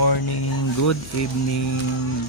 morning, good evening,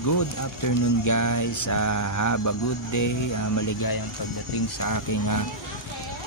good afternoon guys. Uh, have a good day. Uh, maligayang pagdating sa aking uh,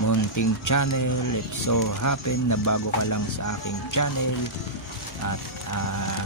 munting channel. If so happen na bago ka lang sa aking channel at uh,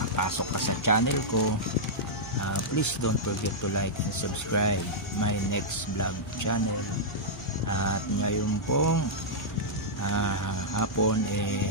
napasok ka sa channel ko, uh, please don't forget to like and subscribe my next vlog channel. At ngayon pong uh, hapon eh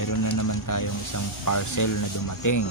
meron na naman tayong isang parcel na dumating.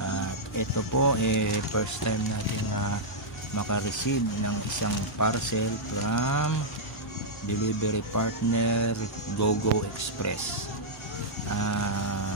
At ito po eh first time natin na makareceive ng isang parcel from delivery partner GoGo Express. Uh,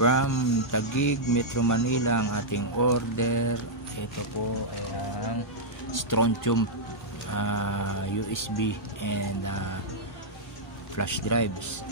from Tagig Metro Manila ang ating order. Ito po ay ang strontium uh, USB and uh, flash drives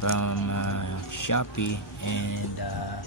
from uh, Shopee and uh,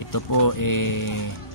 ito po eh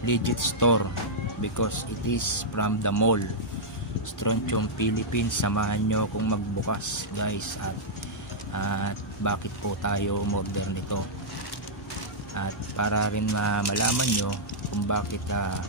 legit store because it is from the mall. Strontium Philippines samahan nyo kung magbukas guys at, at bakit po tayo umorder nito. At para rin uh, malaman nyo kung bakit uh,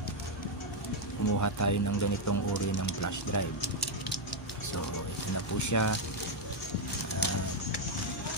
kumuha tayo ng ganitong uri ng flash drive. So ito na po siya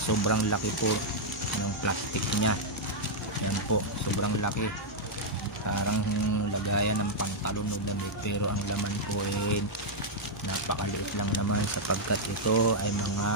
sobrang laki po ng plastic niya. Yan po sobrang laki. Parang lagayan ng pantalon o damit pero ang laman po ay napakaliit lang naman sapagkat ito ay mga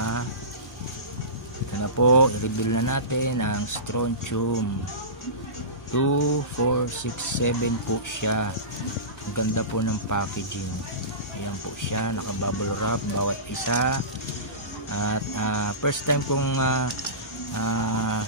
ito na po i-reveal na natin ang strontium. 2467 po siya. Ang ganda po ng packaging. Ayan po siya naka bubble wrap bawat isa at uh, first time kong uh, uh,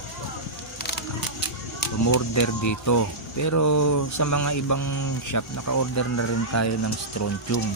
umorder dito. Pero sa mga ibang shop naka-order na rin tayo ng strontium.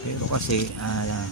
Pero kasi uh,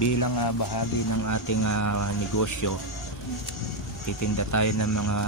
bilang uh, bahagi ng ating uh, negosyo titinda tayo ng mga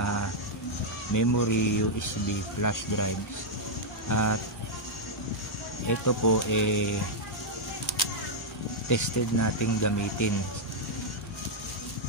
memory USB flash drives. At ito po eh tested nating gamitin.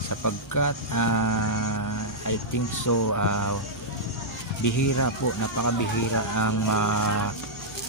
Sapagkat uh, I think so uh, bihira po napakabihira ang uh,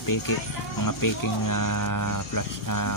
peke, mga peking uh, flash uh,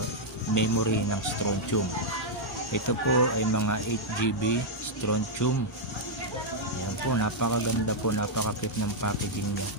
memory ng strontium. Ito po ay mga 8GB strontium. Yan po napakaganda po napakakit ng packaging nyo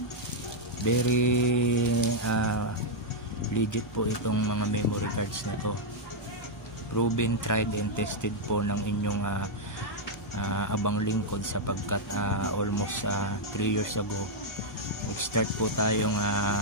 very uh, legit po itong mga memory cards na to. Proven, tried and tested po ng inyong uh, uh, abang lingkod sapagkat uh, almost 3 uh, years ago. Nag-start po tayong uh,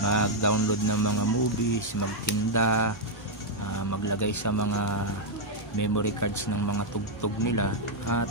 mag-download ng mga movies, magtinda, uh, maglagay sa mga memory cards ng mga tugtog nila at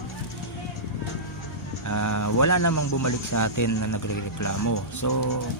uh, wala namang bumalik sa atin na nagre-reklamo. So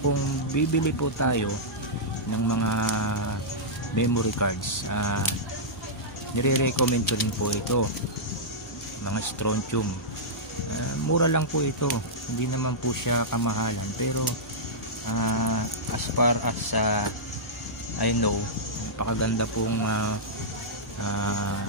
kung bibili po tayo ng mga memory cards uh, nire-recommend ko rin po ito. Mga strontium. Uh, mura lang po ito. Hindi naman po siya kamahalan. Pero uh, as far as uh, I know napakaganda pong uh, uh,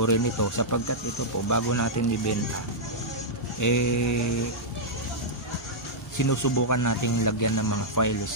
uri nito. Sapagkat ito po bago natin ibenta eh sinusubukan nating lagyan ng mga files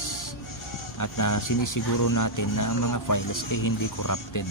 at uh, sinisiguro natin na ang mga files ay hindi corrupted.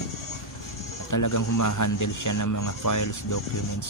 At talagang humahandle siya ng mga files, documents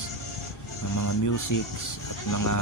ng mga musics at mga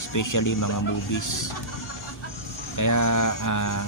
especially mga movies. Kaya uh,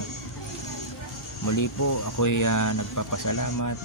muli po ako ay uh, nagpapasalamat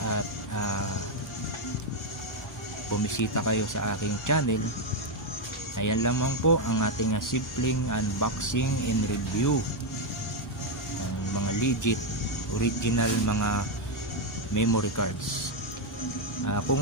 at uh, bumisita kayo sa aking channel ayan lamang po ang ating simpleng unboxing and review legit original mga memory cards. Uh, kung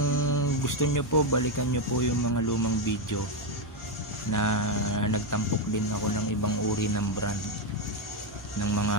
gusto nyo po balikan nyo po yung mga lumang video na nagtampok din ako ng ibang uri ng brand ng mga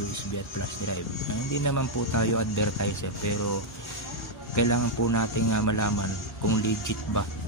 USB at flash drive. Uh, hindi naman po tayo advertiser pero kailangan po natin uh, malaman kung legit ba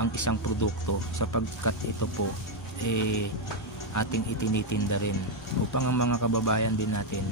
ang isang produkto sapagkat ito po eh ating itinitinda rin upang ang mga kababayan din natin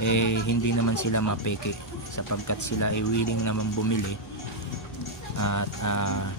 eh hindi naman sila mapeke sapagkat sila ay willing naman bumili at ah,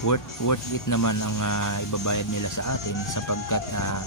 worth, worth it naman ang ah, ibabayad nila sa atin sapagkat ah,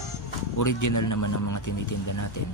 original naman ang mga tinitinda natin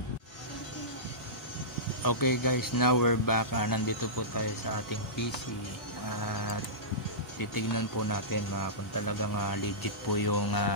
Okay guys, now we're back. Ah, nandito po tayo sa ating PC. At titignan po natin mga kung talagang ah, legit po yung ah,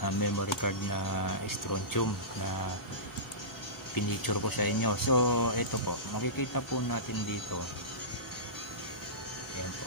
ah, memory card na strontium na pinicture ko sa inyo. So, ito po. Makikita po natin dito. Ayan po.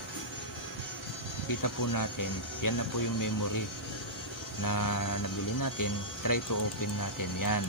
Kita po natin. Yan na po yung memory na nabili natin. Try to open natin. Yan.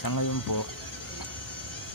Sa ngayon po,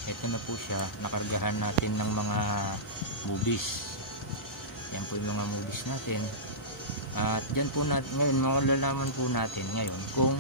ito na po siya nakargahan natin ng mga movies yan po yung mga movies natin. At dyan po natin ngayon makalalaman po natin ngayon kung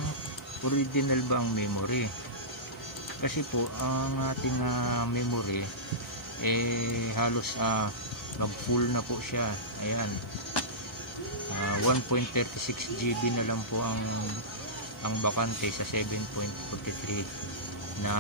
original ba ang memory. Kasi po ang ating ah, memory eh halos uh, mag full na po siya. Ayan. Ah, 1.36 GB na lang po ang ang bakante sa 7.43 na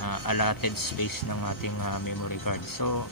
uh, allotted space ng ating uh, memory card. So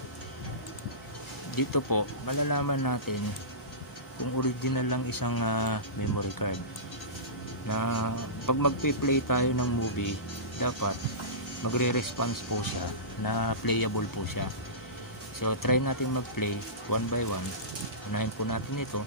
dito po malalaman natin kung original lang isang uh, memory card. Na pag magpe-play tayo ng movie dapat magre-response po siya na playable po siya. So try natin mag-play one by one. Unahin po natin ito.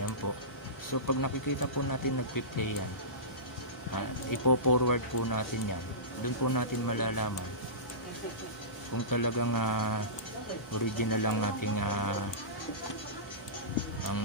Yan po. So pag nakikita po natin nagpe-play yan uh, ipo-forward po natin yan. Doon po natin malalaman kung talagang uh, original lang ating uh, ang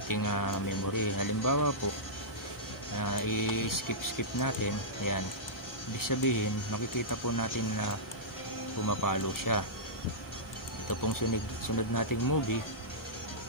ating uh, memory. Halimbawa po uh, i-skip skip natin. Ayan. Ibig sabihin makikita po natin na pumapalo siya. Ito pong sunod, sunod nating movie.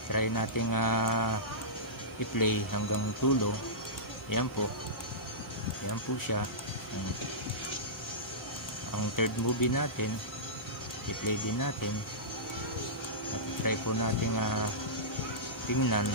Try nating uh, i-play hanggang tulo. Ayan po. Ayan po siya. Hmm. ang third movie natin i-play din natin at try po natin uh, tingnan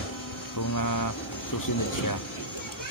kung uh, susunod siya.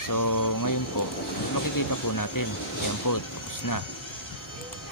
So ngayon po makikita po natin. Yan po tapos na.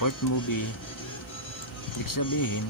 Fourth movie ibig sabihin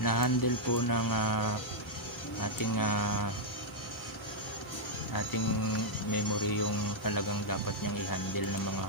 na handle po ng uh, ating uh, ating memory yung talagang dapat niyang i-handle ng mga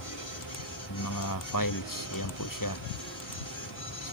ng mga files. Yan po siya.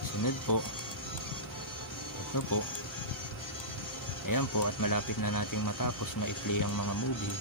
Susunod po ito po? Ayan po at malapit na nating matapos na i-play ang mga movie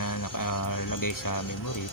na nakalagay sa memory.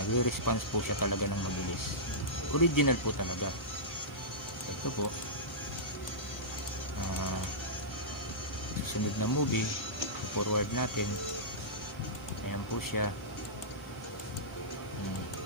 Nagre-response po siya talaga ng mabilis. Original po talaga. Ito po. Uh, sunod na movie forward natin. Ayan po siya. Hmm.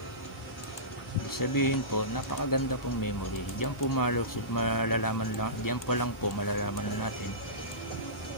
Sabihin po napakaganda pong memory. Diyan po malalaman lang diyan pa lang po malalaman na natin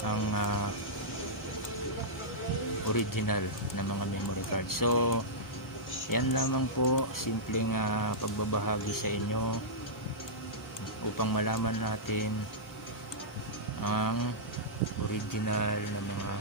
ang uh, original na mga memory card so yan lamang po simpleng uh, pagbabahagi sa inyo upang malaman natin ang original na mga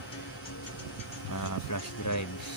uh, flash drives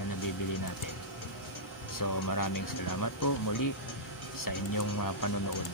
na nabibili natin so maraming salamat po muli sa inyong uh, panonood